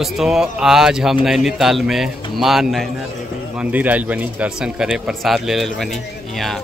दोस्तों, आज हम नैनीताल में माँ नैना देवी मंदिर आयल बनी, दर्शन करे, प्रसाद ले लेल बनी यहाँ।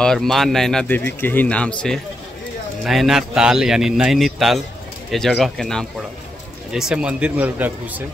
और माँ नैना देवी के ही नाम से नैना ताल यानी नैनीताल ये जगह के नाम पड़ा जैसे मंदिर में रौरा घुसे,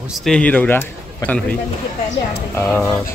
घुसते ही रौरा पसंद हुई। और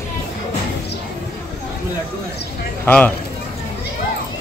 हाँ।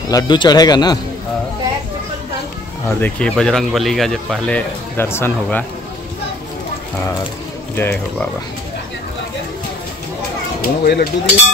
लड्डू चढ़ेगा ना? और देखिए, बजरंग बली का जो पहले दर्शन होगा। और जय हो बाबा। दोनों वही लड्डू दिए ही।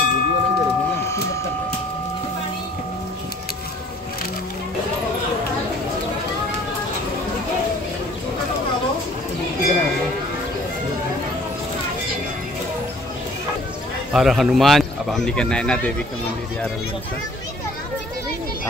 और हनुमान अब हमनी के नैना देवी के मंदिर जा रहा है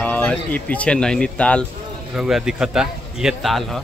और ये पीछे नैनीताल रहुआ दिखता ये ताल है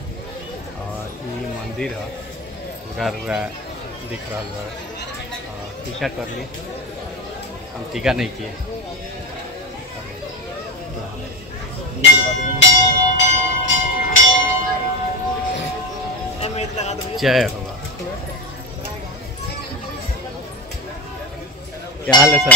और ये मंदिर है। रुआ दिख रहा है, टीका कर ली। हम टीका नहीं किए। जय हो क्या हाल है सर?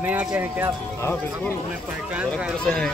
अपने यहाँ के हैं क्या? हाँ बिल्कुल। हैं।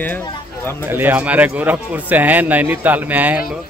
हैं। रामनगर चलिए हमारे गोरखपुर से हैं नैनीताल में आए हैं लोग।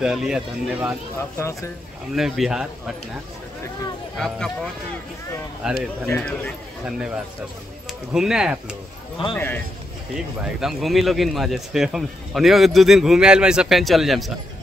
चलिए धन्यवाद। आप कहाँ से? हमने बिहार पटना। आपका बहुत अरे धन्य धन्यवाद सर। घूमने आए आप लोग? हाँ ठीक बा एकदम घूमी लोग इन मज़े से। हम दो दिन घूमे आयल मैं सब फ़ैन चल जाए सर।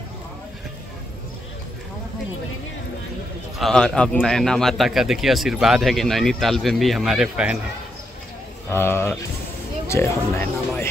और अब नैना माता का देखिए आशीर्वाद है कि नैनीताल में भी हमारे फ़ैन हैं। और जय हो नैना माई।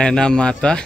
नैना माता,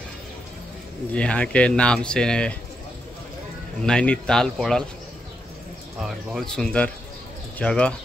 यहाँ के नाम से नैनीताल पड़ल और बहुत सुंदर। जगह।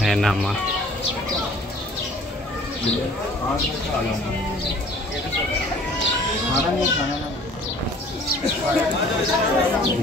नैना माँ?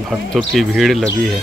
भक्तों की भीड़ लगी है।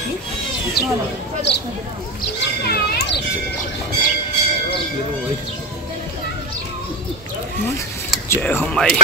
जय हो माई।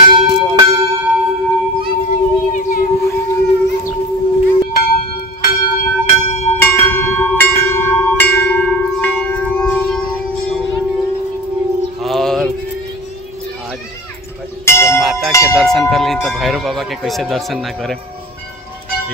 जब माता के दर्शन कर ली तो भैरव बाबा के कैसे दर्शन ना करें?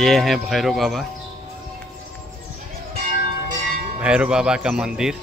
ये हैं भैरव बाबा। भैरव बाबा का मंदिर।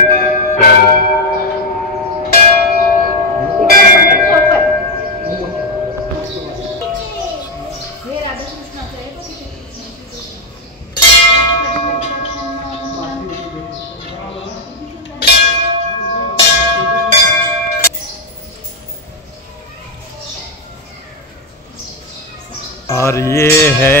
और ये है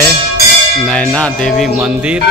नैना देवी मंदिर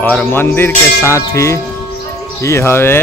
और मंदिर के साथ ही ही हवे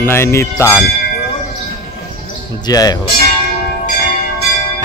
नैनीताल। जय हो।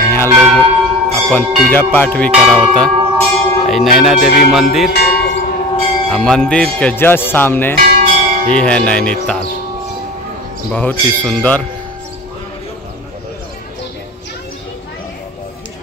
यहाँ लोग अपन पूजा पाठ भी करा होता ये नैना देवी मंदिर आ मंदिर के जस्ट सामने ही है नैनीताल। बहुत ही सुंदर।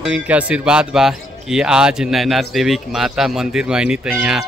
इनके आशीर्वाद बा? कि आज नैना देवी की माता मंदिर में तो यहाँ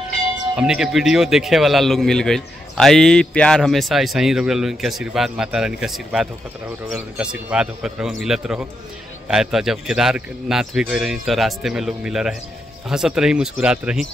हमने के वीडियो देखे वाला लोग मिल गई आई प्यार हमेशा ऐसा ही रहो लोगन के आशीर्वाद, माता रानी का आशीर्वाद होकर रहो रहो लोगन का आशीर्वाद होकत रहो, मिलत रहो। आए तो जब केदारनाथ भी गए रही तो रास्ते में लोग मिल रहे। हंसत रही, मुस्कुरात रही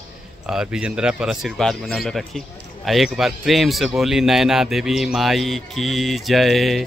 और विजेंद्रा पर आशीर्वाद बनौले रखी। आ, एक बार प्रेम से बोली, नैना देवी माई की जय।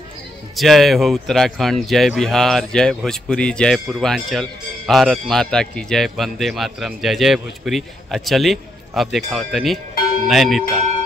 जय हो उत्तराखंड, जय बिहार, जय भोजपुरी, जय पूर्वांचल। भारत माता की जय, वंदे मातरम, जय जय भोजपुरी। आ चली अब देखा तनी नैनीताल।